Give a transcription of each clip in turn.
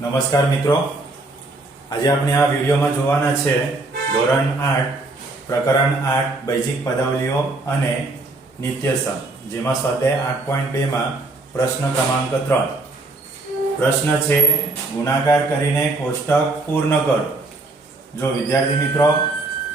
નમસ્કાર મિત્રો. આજે આપણે આ વિડીયોમાં જોવાના છે ધોરણ આઠ, પ્રકરણ આઠ, બૈજિક પદાવલીઓ અને નિત્યસમ, જેમાં સ્વાધ્યાય આઠ પોઈન્ટ બેમાં પ્રશ્ન ક્રમાંક ત્રણ. પ્રશ્ન છે, ગુણાકાર કરીને કોષ્ટક પૂર્ણ કરો. જો વિદ્યાર્થી મિત્રો,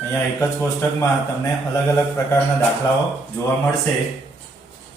અહીંયા એક જ કોષ્ટકમાં તમને અલગ અલગ પ્રકારના દાખલાઓ જોવા મળશે.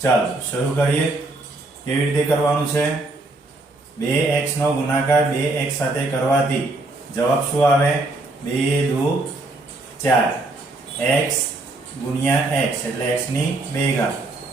ચાલો, શરૂ કરીએ. કેવી રીતે કરવાનું છે? બે એક્સ નો ગુણાકાર બે એક્સ સાથે કરવાથી જવાબ શું આવે? બે દુ ચાર. એક્સ ગુણ્યા એક્સ, એટલે એક્સની બે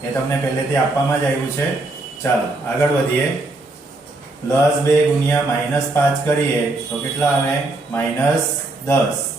એ તમને પહેલેથી આપવામાં જ આવ્યું છે. ચાલો, આગળ વધીએ. પ્લસ બે ગુણ્યા માઇનસ પાંચ કરીએ, તો કેટલા આવે? માઇનસ દસ.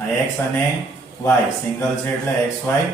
આ એક્સ અને વાય, સિંગલ છે એટલે એક્સ વાય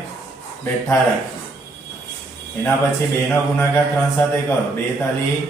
બેઠા રાખીએ. એના પછી બે નો ગુણાકાર ત્રણ સાથે કરો. બે તાલી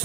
છ.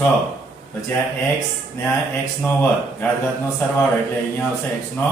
પછી આ એક્સ ને આ એક્સ નો વર્ગ ઘાત ઘાત નો સરવાળો એટલે અહીંયા આવશે એક્સ નો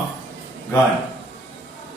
ઘન.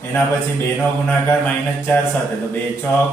એના પછી બે નો ગુણાકાર માઇનસ ચાર સાથે, તો બે ચોક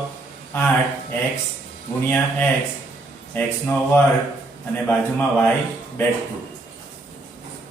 આઠ એક્સ ગુણ્યા એક્સ એક્સ નો વર્ગ અને બાજુમાં વાય બેઠું.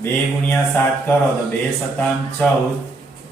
બે ગુણ્યા સાત કરો, તો બે સતામ ચૌદ.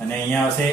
અને અહીંયા આવશે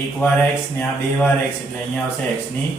એક વાર એક્સ ને આ બે વાર એક્સ એટલે અહીંયા આવશે એક્સની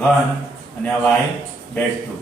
ઘન અને આ વાય બેઠું.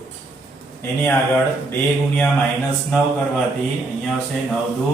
એની આગળ બે ગુણ્યા માઇનસ નવ કરવાથી અહીંયા આવશે નવ દુ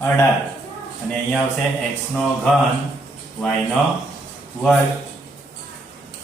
અઢાર. અને અહીંયા આવશે એક્સ નો ઘન, વાય નો વર્ગ.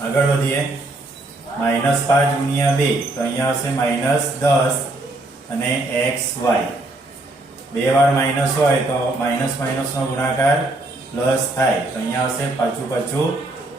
આગળ વધીએ. માઇનસ પાંચ ગુણ્યા બે, તો અહીંયા આવશે માઇનસ દસ અને એક્સ વાય. બે વાર માઇનસ હોય તો માઇનસ માઇનસ નો ગુણાકાર પ્લસ થાય. તો અહીંયા આવશે પાછું પાછું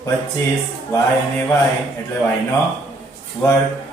પચીસ, વાય અને વાય એટલે વાય નો વર્ગ.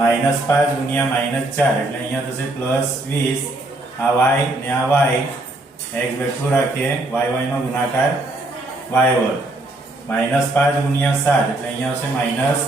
માઇનસ પાંચ ગુણ્યા માઇનસ ચાર, એટલે અહીંયા થશે પ્લસ વીસ. આ વાય ને આ વાય એક્સ બેઠું રાખીએ વાય વાય નો ગુણાકાર વાય વર્ગ. માઇનસ પાંચ ગુણ્યા સાત, એટલે અહીંયા આવશે માઇનસ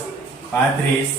પાંત્રીસ,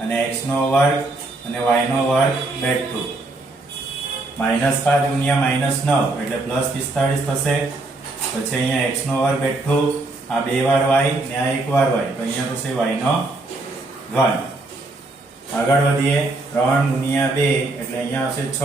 અને એક્સ નો વર્ગ અને વાય નો વર્ગ બેઠું માઇનસ પાંચ ગુણ્યા માઇનસ નવ, એટલે પ્લસ પિસ્તાળીસ થશે. પછી અહીંયા એક્સ નો વર્ગ બેઠું આ બે વાર વાય ને આ એક વાર વાય તો અહીંયા થશે વાય નો ઘન. આગળ વધીએ. ત્રણ ગુણ્યા બે એટલે અહીંયા આવશે છ.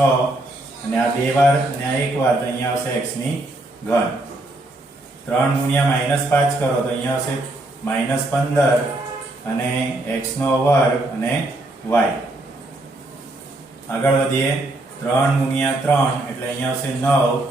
અને આ બે વાર અને આ એક વાર તો અહીંયા આવશે એક્સની ઘન. ત્રણ ગુણ્યા માઇનસ પાંચ કરો તો અહીંયા આવશે માઇનસ પંદર અને એક્સ નો વર્ગ અને વાય આગળ વધીએ. ત્રણ ગુણ્યા ત્રણ એટલે અહીંયા આવશે નવ.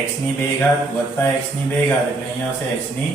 એક્સની બે ઘાત વત્તા એક્સની બે ઘાત એટલે અહીંયા આવશે એક્સની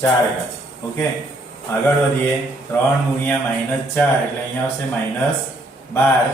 ચાર ઘાત. ઓકે? આગળ વધીએ. ત્રણ ગુણ્યા માઇનસ ચાર, એટલે અહીંયા આવશે માઇનસ બાર.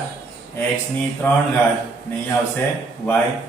એક્સની ત્રણ ઘાત, ને અહીંયા આવશે વાય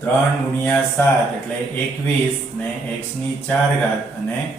ત્રણ ગુણ્યા સાત, એટલે એકવીસ, ને એક્સની ચાર ઘાત, અને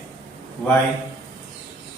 વાય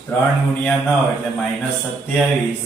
ત્રણ ગુણ્યા નવ, એટલે માઇનસ સત્યાવીસ.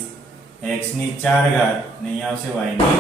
એક્સની ચાર ઘાત, ને અહીંયા આવશે વાયની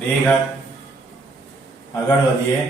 બે ઘાત. આગળ વધીએ.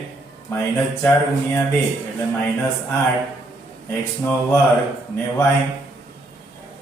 માઇનસ ચાર ગુણ્યા બે, એટલે માઇનસ આઠ. એક્સ નો વર્ગ ને વાય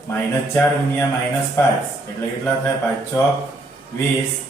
માઇનસ ચાર ગુણ્યા માઇનસ પાંચ. એટલે કેટલા થાય? પાંચ ચોક વીસ.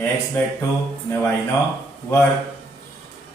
એક્સ બેઠું ને વાય નો વર્ગ.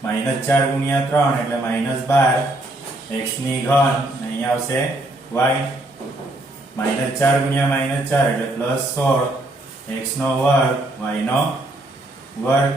માઇનસ ચાર ગુણ્યા ત્રણ, એટલે માઇનસ બાર. એક્સની ઘન ને અહીંયા આવશે વાય માઇનસ ચાર ગુણ્યા માઇનસ ચાર, એટલે પ્લસ સોળ. એક્સ નો વર્ગ વાય નો વર્ગ.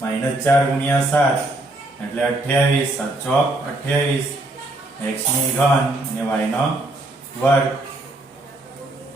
માઇનસ ચાર ગુણ્યા સાત, એટલે અઠ્યાવીસ. સાત ચોક અઠ્યાવીસ. એક્સની ઘન અને વાય નો વર્ગ.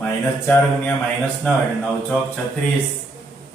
માઇનસ ચાર ગુણ્યા માઇનસ નવ એટલે નવ ચોક છત્રીસ.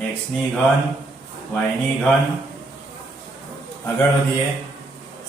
એક્સની ઘન વાયની ઘન. આગળ વધીએ.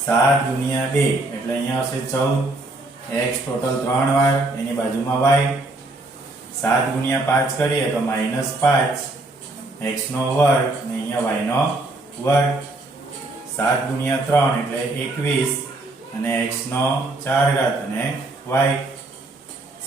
સાત ગુણ્યા બે એટલે અહીંયા આવશે ચૌદ. એક્સ ટોટલ ત્રણ વાર એની બાજુમાં વાય સાત ગુણ્યા પાંચ કરીએ તો માઇનસ પાંચ. એક્સ નો વર્ગ ને અહીંયા વાય નો વર્ગ. સાત ગુણ્યા ત્રણ એટલે એકવીસ. અને એક્સનો ચાર ઘાત અને વાય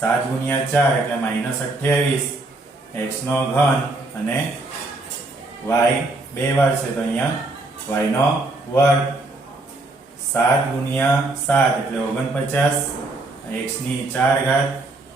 સાત ગુણ્યા ચાર એટલે માઇનસ અઠ્યાવીસ. એક્સનો ઘન અને વાય બે વાર છે તો અહીંયા વાયનો વર્ગ. સાત ગુણ્યા સાત એટલે ઓગણપચાસ. એક્સની ચાર ઘાત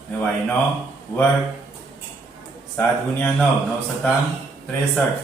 અને વાયનો વર્ગ. સાત ગુણ્યા નવ નવ સતામ ત્રેસઠ.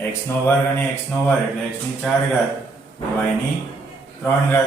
એક્સનો વર્ગ અને એક્સનો વર્ગ એટલે એક્સની ચાર ઘાત. વાયની ત્રણ ઘાત.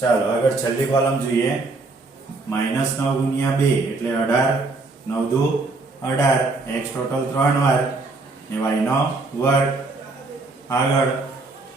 ચાલો, આગળ છેલ્લી કોલમ જોઈએ. માઇનસ નવ ગુણ્યા બે એટલે અઢાર. નવ દુ અઢાર. એક્સ ટોટલ ત્રણ વાર. ને વાય નવ વર્ગ. આગળ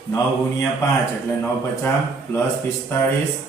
નવ ગુણ્યા પાંચ એટલે નવ પચાસ પ્લસ પિસ્તાળીસ.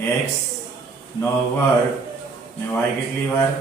એક્સ નવ વર્ગ. ને વાય કેટલી વાર?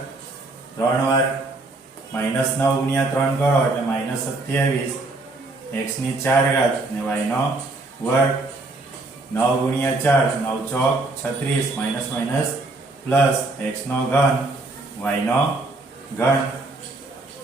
ત્રણ વાર. માઇનસ નવ ગુણ્યા ત્રણ કરો એટલે માઇનસ સત્યાવીસ. એક્સની ચાર ઘાત ને વાય નો વર્ગ નવ ગુણ્યા ચાર, નવ ચોક, છત્રીસ, માઇનસ માઇનસ પ્લસ એક્સ નો ઘન વાય નો ઘન.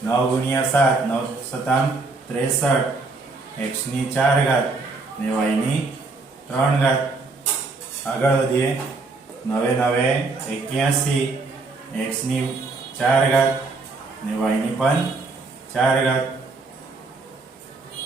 નવ ગુણ્યા સાત, નવ સતાન ત્રેસઠ. એક્સની ચાર ઘાત ને વાયની ત્રણ ઘાત. આગળ વધીએ. નવે નવે એક્યાસી. એક્સની ચાર ઘાત ને વાયની પણ ચાર ઘાત.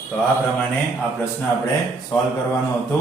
તો આ પ્રમાણે આ પ્રશ્ન આપણે સોલ્વ કરવાનો હતો.